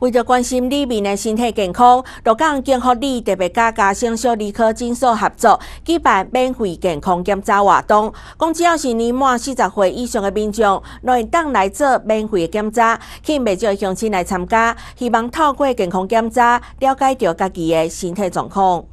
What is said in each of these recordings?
为着关心里面的身体健康，鹿港健福里特别加加省小儿科诊所合作，举办免费健康检查活动。讲只要是年满四十岁以上的民众，都会当来做免费的检查，请未少乡亲来参加，希望透过健康检查，了解到家己的身体状况。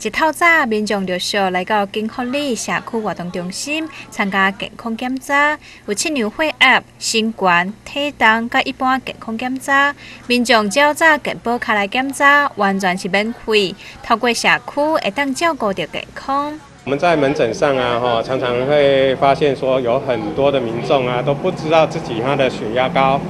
一透早，民众陆续来到金福里社区活动中心参加健康检查，有七样血压、心冠、体重，甲一般健康检查。民众只要早健保卡来检查，完全是免费。透过社区会当照顾到健康。我们在门诊上啊，哈，常常会发现说，有很多的民众啊，都不知道自己他的血压高，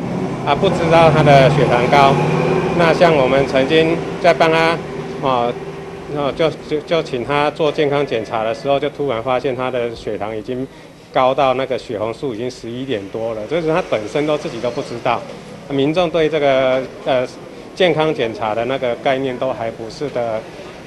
啊，不知道他的血糖高。那像我们曾经在帮他，啊。然后就就就请他做健康检查的时候，就突然发现他的血糖已经高到那个血红素已经十一点多了，就是他本身都自己都不知道。民众对这个呃健康检查的那个概念都还不是的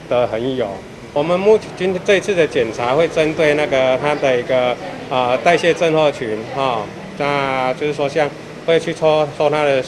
的很有。我们目今这次的检查会针对那个他的一个啊代谢症候群哈，那就是说像会去抽抽他的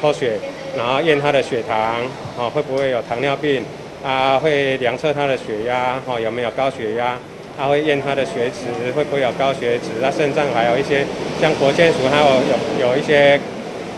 抽血，然后验他的血糖啊，会不会有糖尿病？啊，会量测他的血压，哈，有没有高血压？他会验他的血脂，会不会有高血脂？那肾脏还有一些，像国健署，还有有有一些，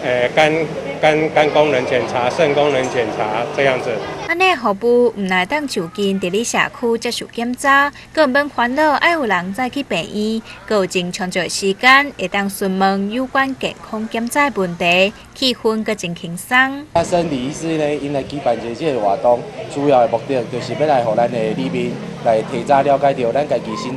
呃，肝。肝肝功能检查、肾功能检查这样子。安尼服务唔来当就近伫你社区接受检查，个免烦恼爱有人再去病院，个有真充足时间会当询问有关健康检查问题，气氛阁真轻松。啊，生理医师呢，因来举办这这个活动，主要的目的就是要来互咱的里面来提早了解到咱家己身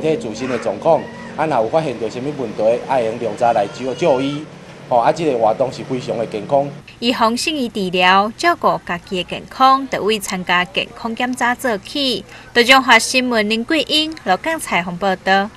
体自身的状况，啊，若有发现到什么问题，爱用量查来就就医。哦，啊，这个活动是非常的健康。预防性于治疗，照顾家己的健康，得为参加健康检查做起。都将华新闻林桂英罗港采访报道。